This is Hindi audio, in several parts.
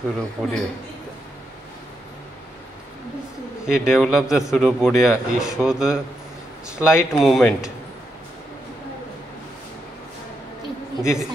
Suropodia. He developed the pseudopodia. He showed the slight movement. This,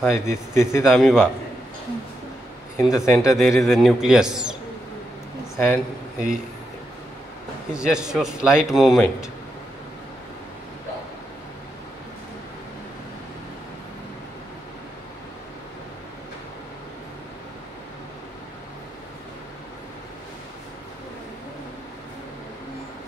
hi, this, this is amoeba. In the center there is a nucleus, and he, he just shows slight movement.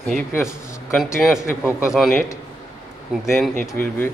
if you continuously focus on it then it will be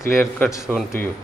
clear cut shown to you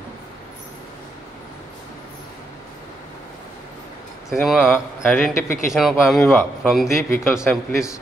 So, identification of amoeba from the fecal sample is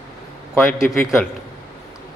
quite difficult.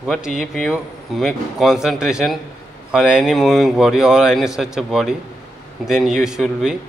But if you make concentration on any moving body or any such a body, then you should be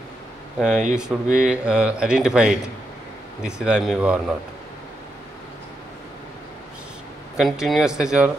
uh, you should be uh, identified. This is amoeba or not. Continuous त्याच्यावर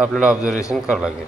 आपल्याला ऑब्झर्वेशन करावं लागेल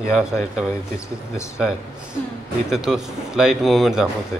या साईडला बघा दिस इज़ दिस साईड इथं तो स्लाईट मुवमेंट दाखवतोय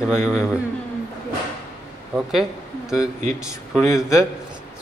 हे बघ बघ ओके। तो it produce the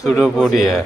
pseudopodia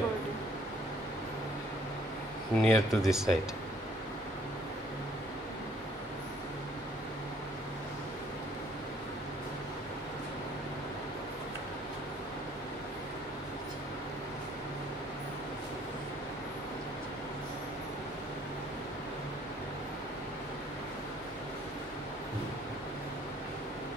near to this side